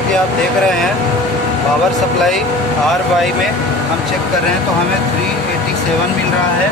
जैसा कि आप देख रहे हैं पावर सप्लाई आर वाई में हम चेक कर रहे हैं तो हमें 387 मिल रहा है।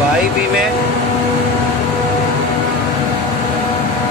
वाई बी में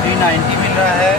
390 मिल रहा है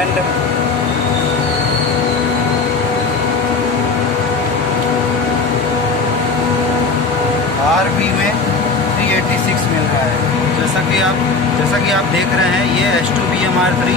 एंड आर बी में 386 मिल रहा है। जैसा कि आप, जैसा कि आप देख रहे हैं, ये S two B M R three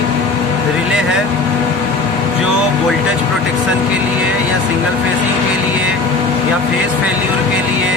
relay है, जो वोल्टेज प्रोटेक्शन के लिए या सिंगल फेसिंग के लिए या फेस फेल्यूर के लिए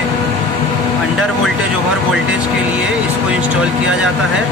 अंडर वोल्टेज ओवर वोल्टेज के लिए इसको इंस्टॉल किया जाता है।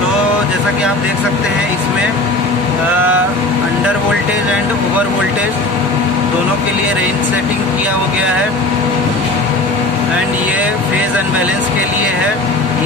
तो जैसा कि आप देख सकते हैं, इसमें under voltage and over voltage दोनों के लिए रेंज सेटिंग किया हो गया है। एंड ये फ़ेज़ अनबैलेंस के लिए है।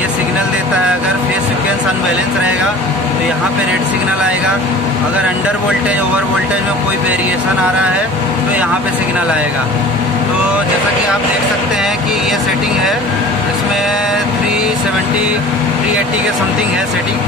ये सिग्नल देता है। अगर फेस सिक्वेंस अनबैलेंस रहेगा तो यहाँ पे रेड सिग्नल आएगा। अगर अंडर वोल्टेज ओवर वोल्टेज में कोई वेरिएशन आ रहा है तो यहाँ पे सिग्नल आएगा। तो जैसा कि आप देख सकते हैं कि ये सेटिंग है। इसमें 370 380 के समथिंग है सेटिंग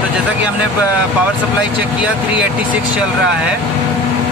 तो जैसा कि हमने पावर सप्लाई चेक किया 386 चल रहा है।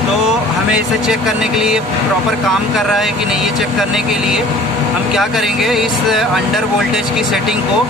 तो हमें इसे चेक करने के लिए प्रॉपर काम कर रहा है कि नहीं, ये चेक करने के लिए। हम क्या करेंगे इस अंडर वोल्टेज की सेटिंग को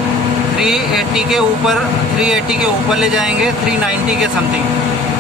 380 के ऊपर 380 के ऊपर ले जाएँगे 390 के समथिंग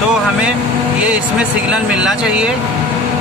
तो हमें ये इसमें सिग्नल मिलना चाहिए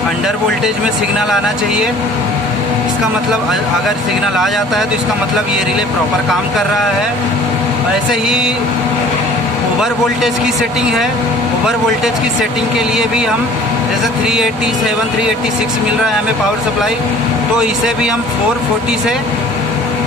अंडर वोल्टेज में सिग्नल आना चाहिए। इसका मतलब अगर सिग्नल आ जाता है तो इसका मतलब ये रिले प्रॉपर काम कर रहा है। ऐसे ही ओवर वोल्टेज की सेटिंग है। ओवर वोल्टेज की सेटिंग के लिए भी हम जैसे 387 386 मिल रहा है हमें पावर सप्लाई तो इसे भी हम 440 से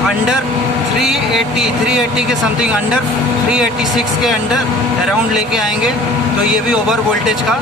अंडर 380 380 के समथिंग अंडर 386 के अंडर अराउंड लेके आएँगे तो ये भी ओवर वोल्टेज का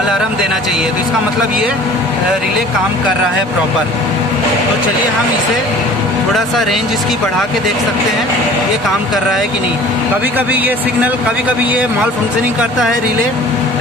अलार्म देना चाहिए। तो इसका मतलब ये रिले काम कर रहा है प्रॉपर तो चलिए हम इसे थोड़ा सा रेंज इसकी बढ़ा के देख सकते हैं, ये काम कर रहा है कि नहीं। कभी कभी ये सिग्नल कभी कभी ये मॉल फंक्शनिंग करता है रिले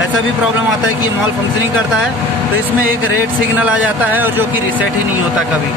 ऐसा भी प्रॉब्लम आता है कि मॉल फंक्शनिंग करता है तो इसमें एक रेड सिग्नल आ जाता है और जो कि रिसेट ही नहीं होता कभी।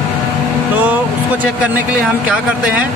तो उसको चेक करने के लिए हम क्या करते हैं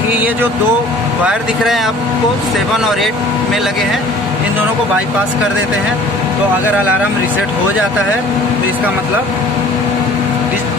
कि ये जो दो वायर दिख रहे हैं आपको सेवन और एट में लगे हैं, इन दोनों को बाईपास कर देते हैं। तो अगर अलार्म रिसेट हो जाता है तो इसका मतलब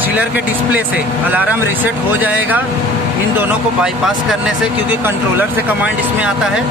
चिलर के डिस्प्ले से अलार्म रिसेट हो जाएगा इन दोनों को बाईपास करने से, क्योंकि कंट्रोलर से कमांड इसमें आता है।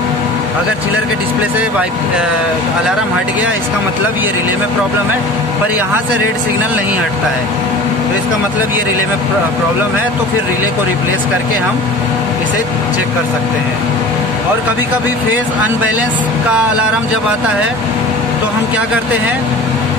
अगर चिलर के डिस्प्ले से वाइप अलार्म हट गया, इसका मतलब ये रिले में प्रॉब्लम है, पर यहाँ से रेड सिग्नल नहीं हटता है। तो इसका मतलब ये रिले में प्रॉब्लम है तो फिर रिले को रिप्लेस करके हम इसे चेक कर सकते हैं। और कभी कभी फेस अनबैलेंस का अलार्म जब आता है तो हम क्या करते हैं,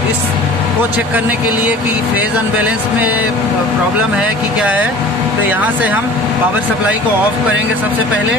इस को चेक करने के लिए कि फ़ेज़ अनबैलेंस में प्रॉब्लम है कि क्या है तो यहाँ से हम पावर सप्लाई को ऑफ़ करेंगे सबसे पहले।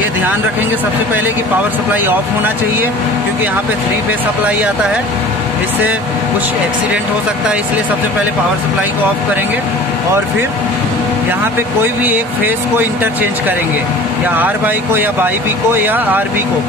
ये ध्यान रखेंगे सबसे पहले कि पावर सप्लाई ऑफ़ होना चाहिए, क्योंकि यहाँ पे थ्री फ़ेज़ सप्लाई आता है। इससे कुछ एक्सीडेंट हो सकता है, इसलिए सबसे पहले पावर सप्लाई को ऑफ़ करेंगे और फिर यहाँ पे कोई भी एक फ़ेज़ को इंटरचेंज करेंगे, या आर बाई को, या बाई बी को, या आर बी को।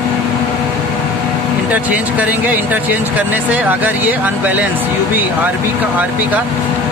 इंटरचेंज करेंगे। इंटरचेंज करने से अगर ये अनबैलेंस यूबी आरबी का आरपी का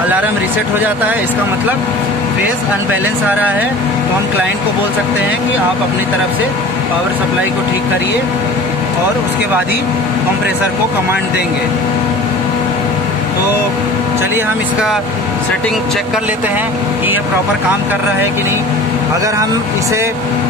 अलार्म रिसेट हो जाता है, इसका मतलब फ़ेज़ अनबैलेंस आ रहा है। तो हम क्लाइंट को बोल सकते हैं कि आप अपनी तरफ़ से पावर सप्लाई को ठीक करिए और उसके बाद ही कंप्रेसर को कमांड देंगे। तो चलिए हम इसका सेटिंग चेक कर लेते हैं कि ये प्रॉपर काम कर रहा है कि नहीं। अगर हम इसे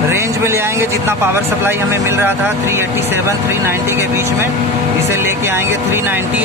रेंज में ले आएँगे, जितना पावर सप्लाई हमें मिल रहा था 387 390 के बीच में, इसे लेके आएँगे 390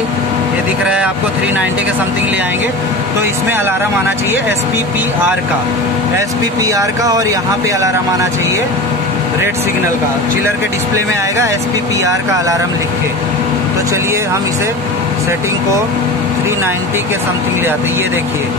ये दिख रहा है आपको 390 के समथिंग ले आएँगे। तो इसमें अलार्म आना चाहिए एसपीपीआर का। एसपीपीआर का और यहाँ पे अलार्म आना चाहिए रेड सिग्नल का। चिलर के डिस्प्ले में आएगा एसपीपीआर का अलार्म लिख के। तो चलिए हम इसे सेटिंग को 390 के समथिंग ले आते ये देखिए,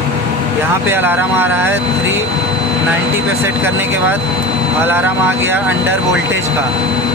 यहाँ पे अलार्म आ रहा है थ्री 90 पे सेट करने के बाद अलार्म आ गया अंडर वोल्टेज का।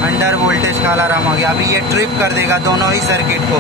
अंडर वोल्टेज का अलार्म आ गया। अभी ये ट्रिप कर देगा दोनों ही सर्किट को।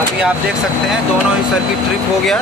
अभी आप देख सकते हैं, दोनों ही सर्किट ट्रिप हो गया।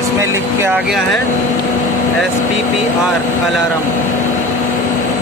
इसमें लिख के आ गया है S P P R alarm.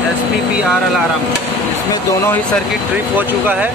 S P P R alarm. इसमें दोनों ही सर्किट ट्रिप हो चुका है।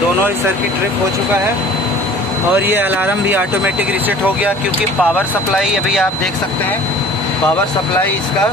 दोनों ही सर्किट ट्रिप हो चुका है। और ये अलार्म भी ऑटोमेटिक रिसेट हो गया, क्योंकि पावर सप्लाई अभी आप देख सकते हैं। पावर सप्लाई इसका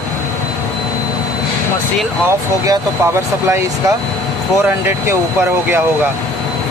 मशीन ऑफ़ हो गया तो पावर सप्लाई इसका 400 के ऊपर हो गया होगा।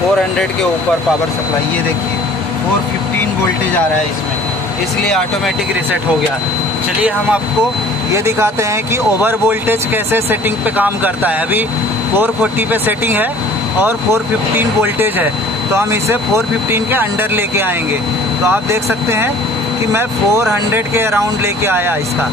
400 के ऊपर पावर सप्लाई, ये देखिए 415 वोल्टेज आ रहा है इसमें। इसलिए ऑटोमेटिक रिसेट हो गया। चलिए, हम आपको ये दिखाते हैं कि ओवर वोल्टेज कैसे सेटिंग पे काम करता है। अभी 440 पे सेटिंग है और 415 वोल्टेज है। तो हम इसे 415 के अंडर लेके आएँगे। तो आप देख सकते हैं कि मैं 400 के अराउंड लेके आया इसका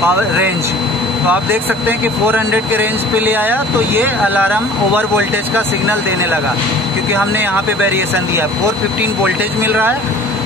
पावर रेंज तो आप देख सकते हैं कि 400 के रेंज पे ले आया तो ये अलार्म ओवर वोल्टेज का सिग्नल देने लगा, क्योंकि हमने यहाँ पे वेरिएशन दिया। है 415 वोल्टेज मिल रहा है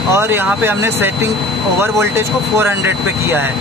और यहाँ पे हमने सेटिंग ओवर वोल्टेज को 400 पे किया है।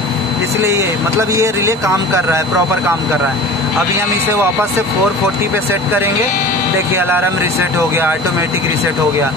इसलिए ये मतलब ये रिले काम कर रहा है प्रॉपर काम कर रहा है। अभी हम इसे वापस से 440 पे सेट करेंगे। देखिए अलार्म रिसेट हो गया ऑटोमेटिक रिसेट हो गया।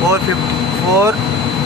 450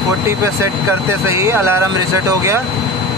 440 पे सेट करते से ही अलार्म रिसेट हो गया।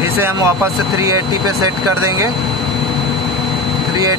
इसे हम वापस से 380 पे सेट कर देंगे। 380